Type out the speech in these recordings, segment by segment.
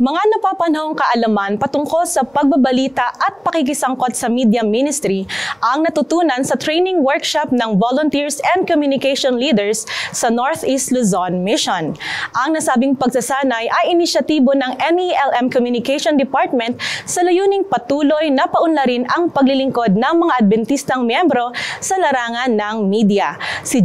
Mga napapanahong kaalaman patungkol sa pagbabalita at pakikisangkot sa media ministry ang natutunan sa training workshop ng Volunteers and Communication Leaders sa Northeast Luzon Mission. Ang nasabing pagsasanay ay inisyatibo ng NELM Communication Department sa layuning patuloy na paunlarin ang paglilingkod ng mga Adventistang miyembro sa larangan ng media. Si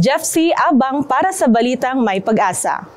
Jeff C. Abang para sa Balitang May Pag-asa.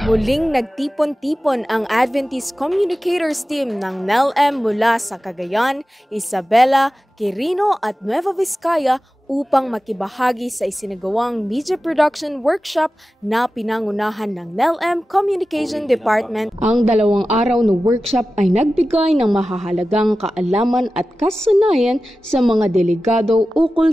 Muling nagtipon-tipon ang Adventist Communicators Team ng NELM mula sa Cagayan, Isabela, Quirino at Nueva Vizcaya upang makibahagi sa isinagawang media production workshop na pinangunahan ng NELM Communication Department. Ang dalawang araw na workshop ay nagbigay ng mahahalagang kaalaman at kasanayan sa mga delegado ukol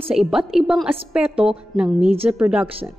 sa iba't ibang aspeto ng media production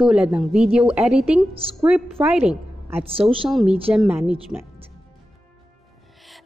tulad ng video editing, script writing, at social media management.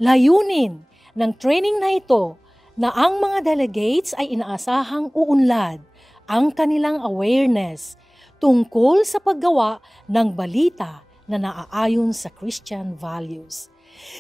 Layunin ng training na ito na ang mga delegates ay inaasahang uunlad ang kanilang awareness tungkol sa paggawa ng balita na naaayon sa Christian values.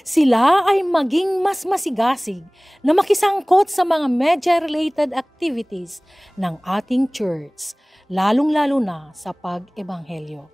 Sila ay maging mas masigasig na makisangkot sa mga media-related activities ng ating church, lalong-lalo na sa pag-ebanghelyo.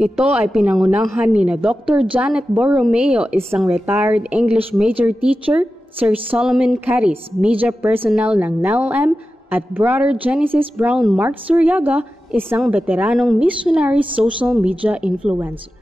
Ito ay pinangunahan ni na Dr. Janet Borromeo, isang retired English major teacher, Sir Solomon Caris, media personnel ng NLM, at Brother Genesis Brown Mark Suryaga, isang veteranong missionary social media influencer.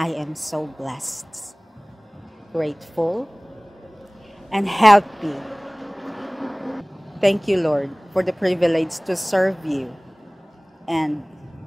I am so blessed, grateful, and happy. Thank you, Lord, for the privilege to serve you. And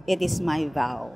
it is my vow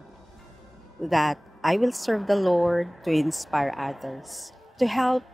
that I will serve the Lord to inspire others, to help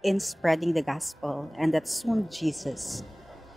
in spreading the gospel, and that soon Jesus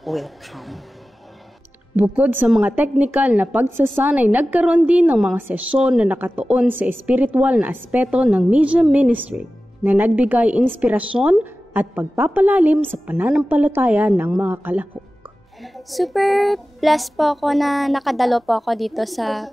will come. Bukod sa mga teknikal na pagsasanay, nagkaroon din ng mga sesyon na nakatuon sa espiritual na aspeto ng media ministry na nagbigay inspirasyon at pagpapalalim sa pananampalataya ng mga kalahok. Super blessed po ako na nakadalo po ako dito sa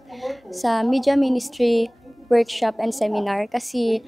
sa media ministry workshop and seminar kasi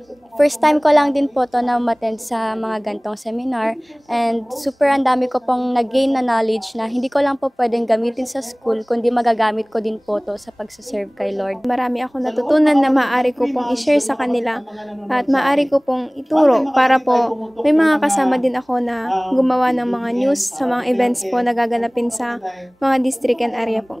first time ko lang din po to na umattend sa mga gantong seminar and super ang dami ko pong nag-gain na knowledge na hindi ko lang po pwedeng gamitin sa school kundi magagamit ko din po to sa pagsaserve kay Lord. Marami ako natutunan na maaari ko pong i-share sa kanila at maaari ko pong ituro para po may mga kasama din ako na gumawa ng mga news sa mga events po na gaganapin sa mga district and area po.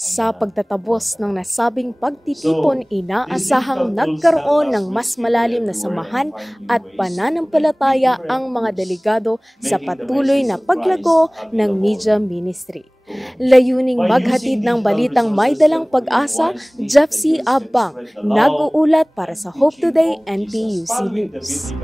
Sa pagtatabos ng nasabing pagtitipon, inaasahang nagkaroon ng mas malalim na samahan at pananampalataya ang mga delegado sa patuloy na paglago ng media ministry. Layuning maghatid ng balitang may dalang pag-asa, Jeff C. Abang, nag-uulat para sa Hope Today NPUC News.